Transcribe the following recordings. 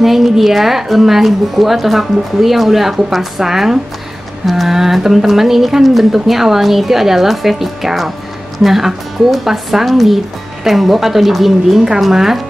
Nah ini dia lemari buku atau hak buku yang udah aku pasang. Nah teman-teman ini kan bentuknya awalnya itu adalah vertikal. Nah aku pasang di tembok atau di dinding kamar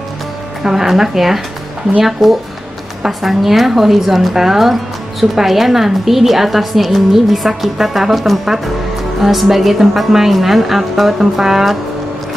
kamar anak ya. Ini aku pasangnya horizontal supaya nanti di atasnya ini bisa kita taruh tempat uh, sebagai tempat mainan atau tempat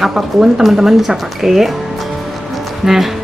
apa pun teman-teman bisa pakai. Nah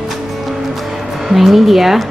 nah ini dia.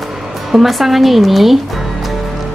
Pemasangannya ini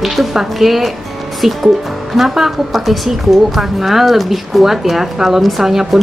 itu pakai siku. Kenapa aku pakai siku? Karena lebih kuat ya. Kalau misalnya pun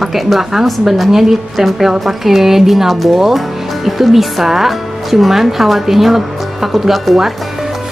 pakai belakang sebenarnya ditempel pakai dinabol itu bisa cuman khawatirnya takut gak kuat.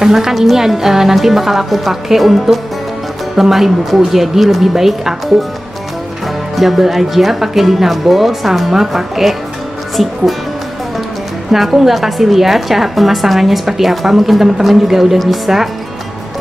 Karena kan ini uh, nanti bakal aku pakai untuk lemari buku. Jadi lebih baik aku double aja pakai dinabol sama pakai siku Nah aku nggak kasih lihat cara pemasangannya seperti apa. Mungkin teman-teman juga udah bisa.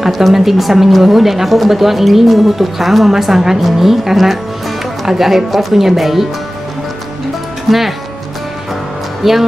Atau nanti bisa menyuruh. Dan aku kebetulan ini nyuruh tukang memasangkan ini Karena agak repot punya bayi. Nah Yang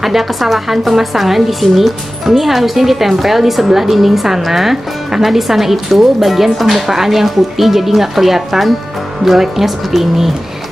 ada kesalahan pemasangan di sini ini harusnya ditempel di sebelah dinding sana. Karena di sana itu bagian permukaan yang putih jadi nggak kelihatan jeleknya seperti ini.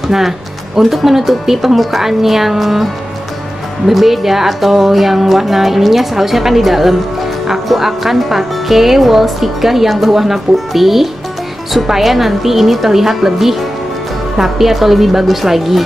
Nah untuk menutupi permukaan yang berbeda atau yang warna ininya seharusnya kan di dalam. Aku akan pakai wall sticker yang berwarna putih supaya nanti ini terlihat lebih rapi atau lebih bagus lagi.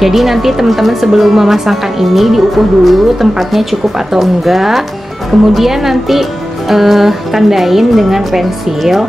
Jadi nanti teman-teman sebelum memasangkan ini diukur dulu tempatnya cukup atau enggak. Kemudian nanti uh, tandain dengan pensil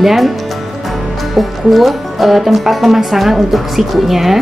dan ukur uh, tempat pemasangan untuk sikunya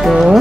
gitu.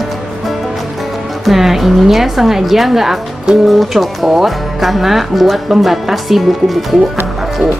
Nah ininya sengaja nggak aku copot karena buat pembatas si buku-buku aku.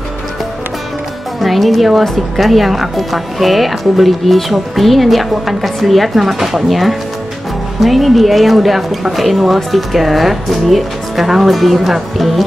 Nah ini dia sticker yang aku pakai aku beli di shopee. Nanti aku akan kasih lihat nama tokonya. Nah ini dia yang udah aku pakaiin wall sticker jadi sekarang lebih rapi.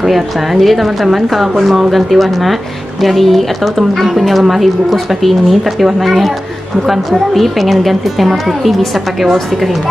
Kelihatan. Jadi teman-teman kalaupun mau ganti warna dari atau teman-teman punya lemari buku seperti ini tapi warnanya bukan putih pengen ganti tema putih bisa pakai wall sticker ini.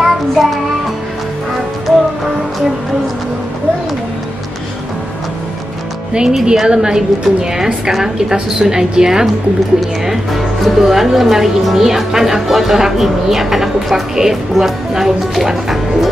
Nah ini dia lemari bukunya. Sekarang kita susun aja buku-bukunya. Kebetulan lemari ini akan aku atau rak ini akan aku pakai buat naruh buku anak aku.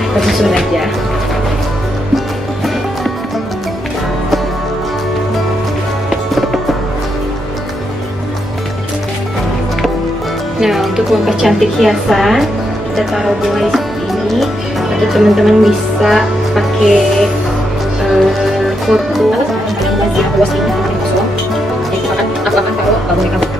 Kita susun aja Nah, untuk mempercantik hiasan, kita taruh bunga seperti ini. Atau teman-teman bisa pakai uh, foto yang masih aku ini. Jadi aku akan taruh boneka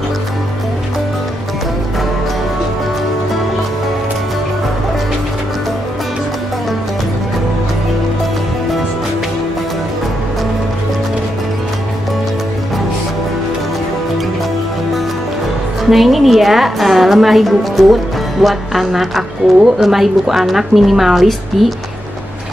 Nah ini dia uh, lemari buku buat anak aku, lemari buku anak minimalis di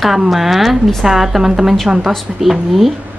kamar. Bisa teman-teman contoh seperti ini.